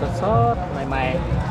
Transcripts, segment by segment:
สดๆ ใหม่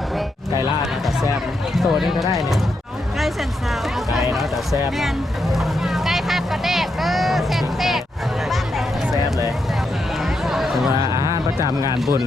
ๆ ไก่ลาดนะแต่แซ่บนะตัวนี้ก็ได้เนี่ยใกล้เซนซาวไก่เนาะแต่แซ่บแมนไก่ผัดกระเดกเออเส้นเตกแซ่บเลยถือว่าอาหารประจำงานบุญ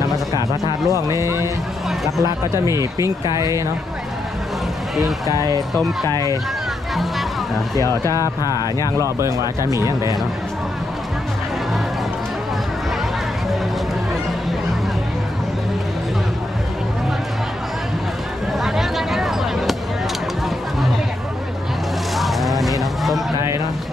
นมัสการพระธาตุหล่วงนี่หลักๆก็จะมีปิ้งไก่เนาะปิ้งไก่ต้มไก่นะเดี๋ยวจะผ่าย่างรอเบิงว่าจะมีอย่างใดเนาะ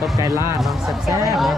ต้มไก่ลาดเนาะแซ่บๆเนาะ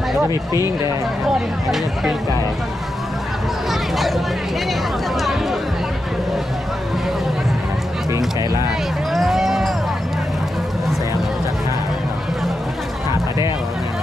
แล้วก็มีปิ้งแดงอันนี้เป็นปิ้งไก่ปิ้งไก่ลาดแซ่บจัดขาดเนาะขาดปลาแดกเหรอเนี่ย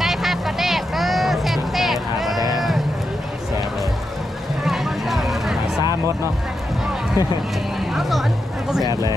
ไก่ผัดกระเดกเออเส้นเตกขาดปลาแดกแซ่บเลยมาซ่าหมดเนาะเอาสอนแซ่บเลย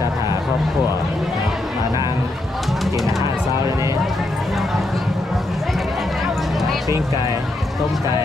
จะจะพาครอบครัวเนาะมานั่งกินอาหารเช้าอย่างนี้ปิ้งไก่ต้มไก่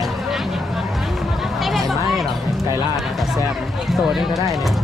ไม่ไหม้หรอกไก่ลาดนะแต่แซ่บตัวนึงก็ได้เนี่ย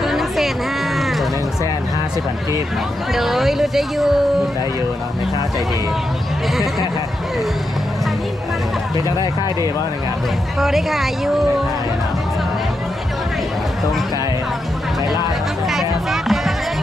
คือนักเศษห้าตัวหนึงแซ่นห้าสิบพันกีบเนาะโดยรุดได้อยู่กินได้อยู่เนาะไม่ค่าใจดีเป็นจะได้ค่ายดีบ้างในงานด้วยพอได้ขายอยู่ค่ายเนาะ ต้มไก่ไก่ลาดไก่แซ่บแซ่บเลย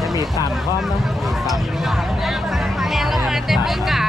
จะมีต่ำพร้อมนะต่ำแม่เรามาเต็มปีกา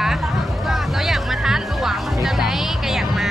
เราอยากมาทานหลวงจะไหนก็อยากมา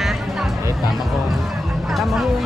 เอ๊ะต่ำมะฮงตำมะฮุง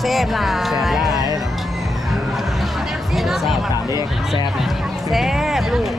แซ่บหลายแซ่บหลายแซ่บหลายเนาะแซ่บตามนี้แซ่บแซ่บลูก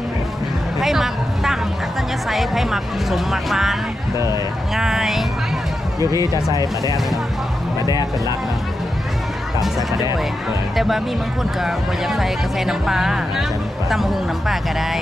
ไผ่หมักตั้งอัตญาไซไผ่หมักสมมักมานเลยง่ายอยู่พี่จะใส่ปลาแดกเนะ ปลาแดกเป็นหลักเนาะต่ำใส่ปลาแดด้กวยเลยแต่ว่ามีบางคนก็บ่อยากใส่ก็ใส่น้ำปลาตำบักหุงน้ำปลาก็ได้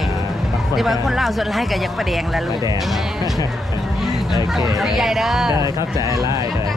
บางคนแต่ว่าคนลาวส่วนหลายก็อยากปลาแดงละปลูลากแดกโอเคขอบใจเด้อเด้อครับใจไล่เลยครั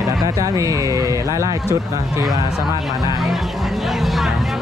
บแล้วก็จะมีไล่ๆจุดนะที่ว่าสามารถมานั่ง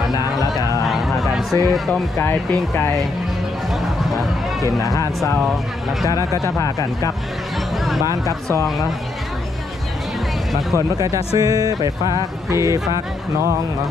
มานั่งแล้วก็พากันซื้อต้มไก่ปิ้งไก่นะ กินอาหารเช้าหลังจากนั้นก็จะพากันกลับบ้านกลับซองเนาะบางคนมันก็จะซื้อไปฝากพี่ฝากน้องเนาะ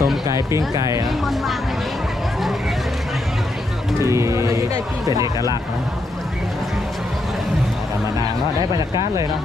ต้มไก่ปิ้งไก่เนาะที่เป็นเอกลักษณ์นะเอามานางเนาะได้บรรยากาศเลยเนาะ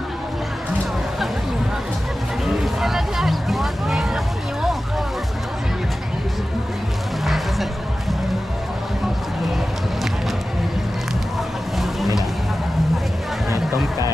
ต้มไก่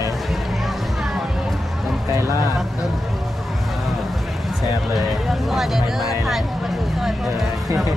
ต้มไก่ลาดอ่าแซ่บเลยตัวเดี๋ยวเด้อใหม่ๆถ่ายพวกมันดูซอยพเอวก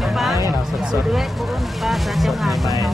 อป้าให้เราสดเล็กบุ้นป้าจะเจ้างานเขา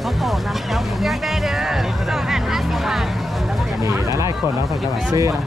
เขาขอนำเจ้าผมอยากได้เด้อสองอันห้าสิบบาทๆนี่หลายๆคนเนาะเขาจะมาซื้อนะ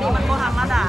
นี่มันโบราณมาด่า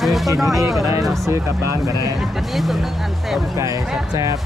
ซื้อกินที่นี่ก็ได้เนาะซื้อกลับบ้านก็ได้อันนี้ส่วนหนึ่งอันเต็มต้มไก่แซ่บ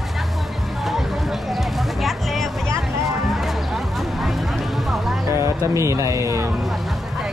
ประหยัดแล้วประหยัดแล้วๆก็จะมีใน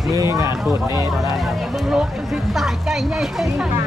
มืองานบุญนี่เท่านั้นครับมึงลุกมันคือตายไก่ใหญ่ไก่ใหญ่ปิ้ง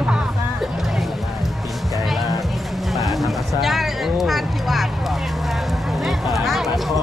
ไก่ลาดป่าธรรมชาติโอ้ทานที่ว่าปลาปลาคอ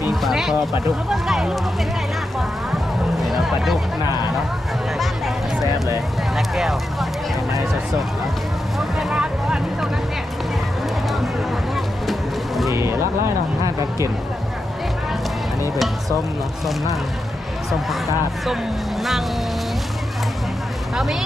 ปิ้งปลาคอปลาดุกเบิ่งไก่ลูกเป็นไก่ลาดบ่นี่เนาะปลาดุกหนาเนาะแซ่บเลยและแก้วในสดๆ กับกิน อันนี้เป็นส้มเนาะส้มนั่งส้มผักกาดส้มนั่งเอามี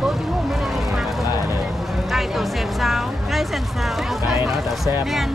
ได้เลยไก่ตัวเซนซาวไก่เซนซาวไก่เนาะแต่แซ่บแม่น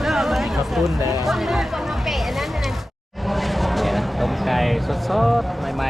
เลือกเลยกระปุ้นแดงคนดูคนมาเปะอันนั้นอันนั้นนี่นะต้มไก่สดๆใหม่แม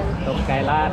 นๆต้มไก่ลาด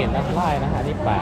จะเขียนน้ำลายนะอันนี้ป่า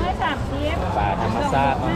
ไม่สามสิบป่าธรรมชาติเนาะ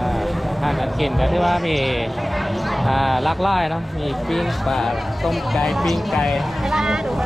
อ่าทางการกินก็ที่ว่ามีอ่าลักไล่เนาะมีปิ้งปลาต้มไก่ปิ้งไก่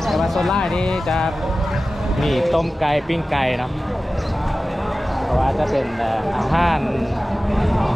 แต่ว่าโซนไล่นี่จะมีต้มไก่ปิ้งไก่เนาะเพราะว่าจะเป็นเอ่ออาหาร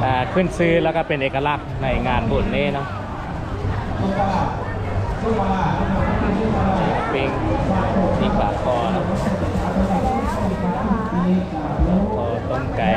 เอ่อขึ้นซื้อแล้วก็เป็นเอกลักษณ์ในงานบุญนี้เนาะ ปิ้งปิ้งปลาคอนคอต้มไก่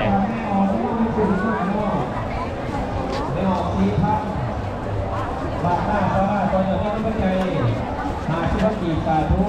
บาทหน้าก็มาตอนนี้ไม่ไกลมาชิวกีสาธุ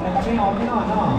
แล้วก็ไม่นอนไม่นอนเนาะ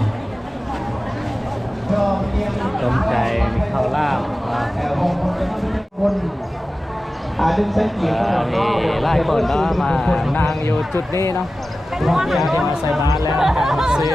รอเพียต้มไก่มีข้าวลาบอ่าแถว ห้องคนอาดึงเส้นกีเอ่อมีไล่คนเนาะมานางอยู่จุดนี้เนาะจากที่มาใส่บาตรแล้วซื้อ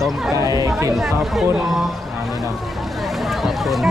ต้มไก่กินข้าวปุ้นอันนี้เนาะข้าวปุ้นอ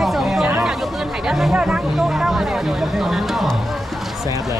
ยากอยู่พื้นไถ่ได้ไหมยอดนั่งโต๊ะเก้าเลยแซ่บเลย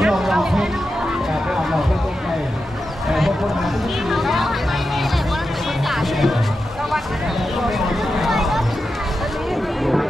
ล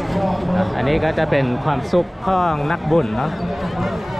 อันนี้ก็จะเป็นความสุขของนักบุญเนาะ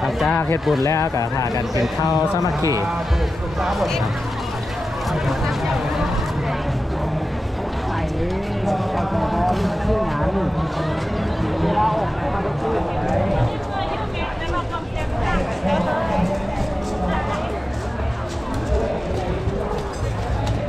หลังจากเฮ็ดบุญแล้วก็พากันกินข้าวสามัคคี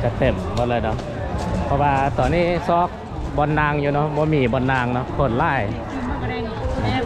จะเต็มหมดเลยเนาะเพราะว่าตอนนี้ซอก บอลนางอยู่เนาะบ่มีบอลนางเนาะคนไล่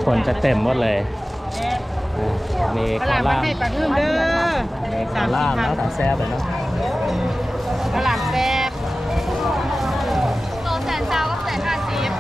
คนจะเต็มหมดเลยอะมีข้าวล่างให้ปลาเพิ่มเด้อมีข้าวล่างเนาะแต่แซ่บเลยเนาะกระหล่ำแซ่บโตแสนเช้าก็แสนห้าสิบ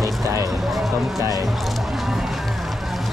มีไก่ต้มไก่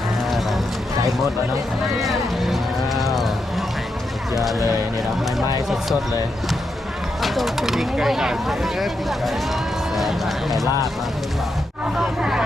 อ่าไก่หมดแล้วเนาะอ้าวสุดยอดเลยนี่เนาะไหม้ๆสดๆเลยไก่ ไก่ก่ลาดมา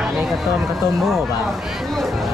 อันนี้ก็ต้มก็ต้มมูป่ะ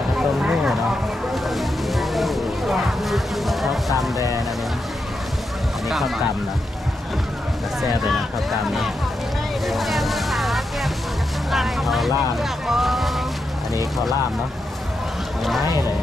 ก็ต้มมูเนาะข้าวตำแดงอันนี้อันนี้ข้าวตำนะแต่แซ่บเลยนะข้าวตำเนี่ยข้าวล่ามอันนี้ข้าวล่ามเนาะไม่เลย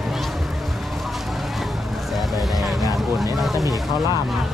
แซ่บเลยในงานบุญนี้เราจะมีข้าวล่ามนะ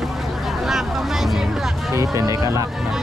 ลามก็ไม่ใช่เปลือกที่เป็นเอกลักษณ์นะ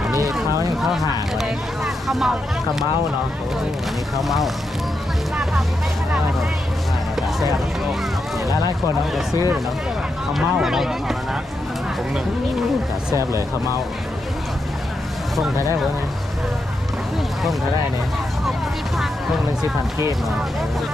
อันนี้ข้าวยังข้าวห่างเลยข้าวเมาข้าวเมาเนาะโอ้โหอันนี้ข้าวเมาแซ่บหลายๆคนเนาะจะซื้อเนาะข้าวเมาเนาะเอาละนะผมหนึ่งจะแซ่บเลยข้าวเมาคงไทยได้บ่คงไทยได้เนี่ยคงหนึ่งสิบพันกีบเนาะ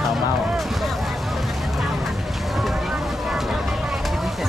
ข้าวเมา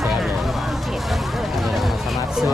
แซ่บเลยสามารถ ซื้อ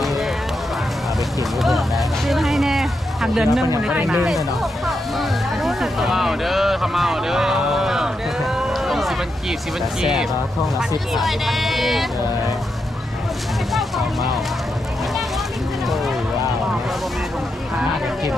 เอาไปกินก็ได้นะซื้อให้แน่ทำเดือนนึ่งมดเลยเดือนหนึงเลยเนาข้าวเมาเด้อข้าวเมาเด้อลงสิบันกีบสิบันกีบบเนาะท่องละสิบสวยแน่เลยข้าวเมาโอ้ว้าวน่าจะกิน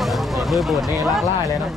มือบุญนี่ลักล่าเลยเนาะ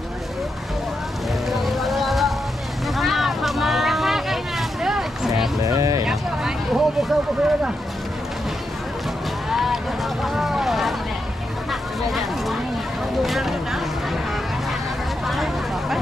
ข้าวเมาข้าวเมาแซ่บเลยโอ้โหโอเคโอเคนะ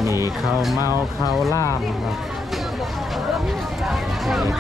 มีข้าวเมาข้าวลามครับ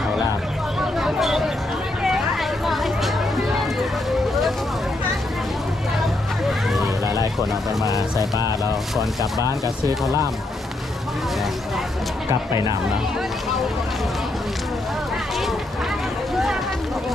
ข้าวลามมีหลายๆคนเอาไปมาใส่บาตรเราก่อนกลับบ้านก็ซื้อข้าวล่ามกลับไปนำเนาะ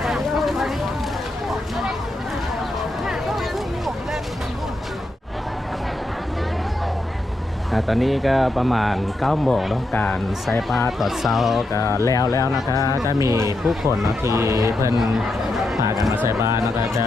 อ่า ตอนนี้ก็ประมาณ9โมงเนาะการใส่ปลาตอดเช้าก็แล้วแล้วนะคะก็มีผู้คนนะที่เพิ่นพากันมาใส่บาตรแล้วก็จะ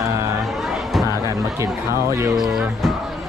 พากันมากินข้าวอยู่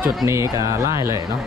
จุดนี้ก็ไล่เลยเนาะ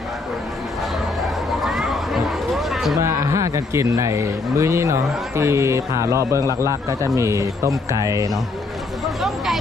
คือว่าอาหารการกินในมื้อนี้เนาะที่พารอเบิงลักๆ ก็จะมีต้มไก่เนาะ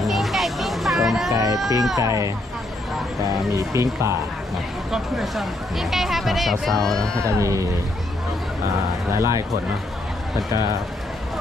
ปิ้งไก่ปิ้งปลาต้มไก่ปิ้งไก่ก็มีปิ้งป่าเนาะปิ้งไก่ค่ะไปได้เศร้าๆนะก็จะมีอ่าหลายๆคนเนาะเพิ่นก็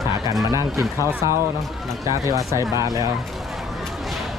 หากันมานั่งกินข้าวเช้าเนาะหลังจากที่ว่าใส่บาตรแล้ว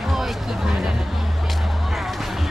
โอ้ยกินเลย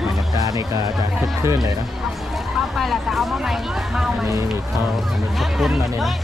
บรรยากาศนี่ก็จะคึกคืนเลยเนาะเข้าไปละจะเอามาใหม่มาเอาใหม่นี่มีข้าวอันนี้ข้าวปุ้นอันนี้นะ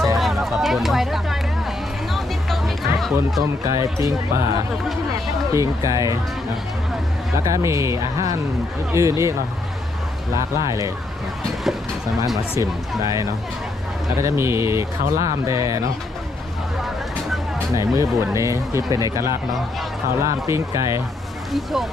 แซ่บนะข้าวเจ็ดปุ้นสวยด้วยจอยเด้อข้าวปุ้นต้มไก่ปิ้งปลาปิ้งไก่แล้วก็มีอาหารอื่นอีกเนาะหลากหลายเลย สามารถมาชิมได้เนาะแล้วก็จะมีข้าวล่ามแดเนาะในมือบุญนี่ที่เป็นเอกลักษณ์เนาะข้าวล่ามปิ้งไก่มีชค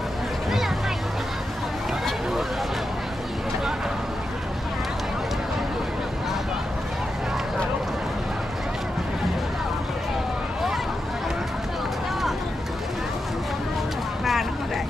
บ้านเขาได้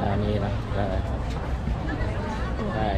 อันนี้นะได้ได้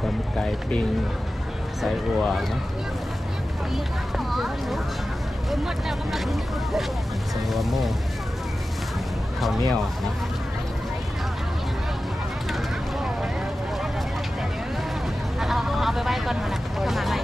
ต้มไก่ปิ้ง ใส่อัวนะใส่อัวโม่ข้าวเหนียวนะเอาไปไว้ก่อนนะขนาดไหน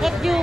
เฮ็ดอยู่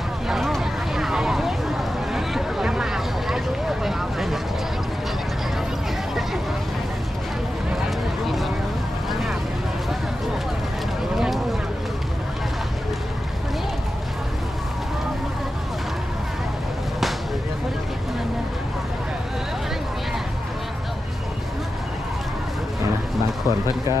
นะบางคน เพิ่นก็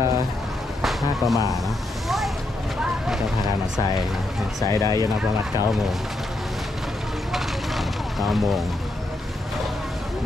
ห้าประมาเนาะก็พากันมาใส่นะใส่ได้ยู่เนประมาณเก้าโมงเก้าโมง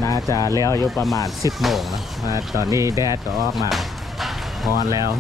น่าจะเลี้ยวอยู่ประมาณ 10โมงนะตอนนี้แดดก็ออกมาพอนแล้ว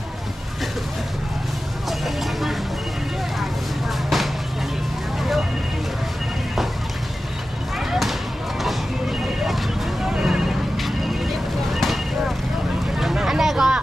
อันใดก็ อ่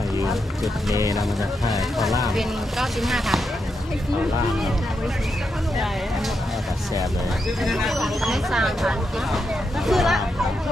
าอยู่จุด นี้นะมันจะใช่ข้าวล่างเป็น 95 ค่ะข้าวล่างเนาะน่าจะแซ่บเลยไม่สร้างค่ะ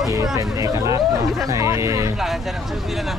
ที่เป็นเอกลักษณ์เนาะใน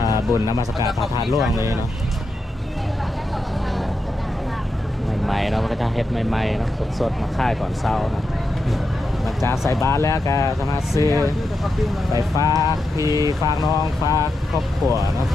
อ่าบุญนมัสการพระธาตุหล่วงเลยเนาะอ่าใหม่ๆเนาะมันก็จะเฮ็ดใหม่ๆเนาะสดๆมาค่ายก่อนเช้าเนาะหลังจากใส่บาตรแล้วก็สามารถซื้อไปฝากพี่ฝากน้องฝากครอบครัวเนาะ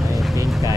ให้ปิ้งไก่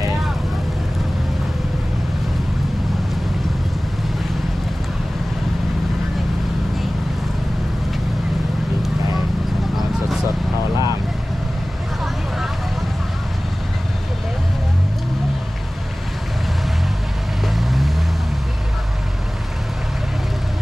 เอาสดๆเอาล่าม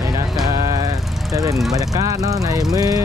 นี่นะก็จะเป็นบรรยากาศ เนาะในมือ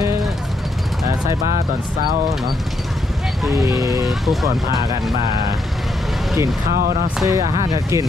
เอ่อไซบ้าตอนเช้าเนาะที่ผู้คนพากันมากินข้าวเนาะซื้ออาหารกันกิน